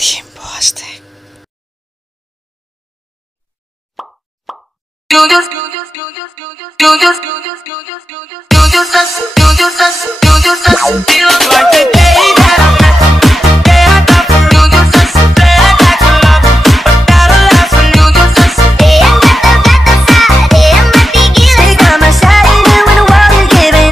Que bosta. Do this, do this, do this, do this, do this, do this, do this, do this, do this, do this.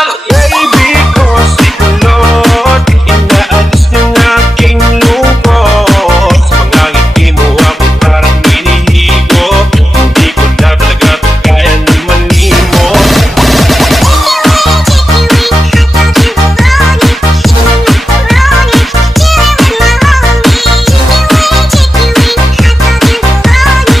lado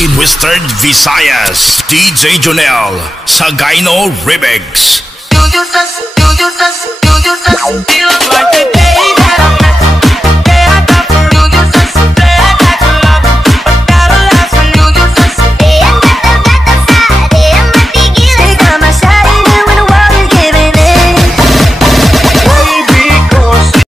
in Western Visayas, DJ Jonel Sagaino Remix. Do you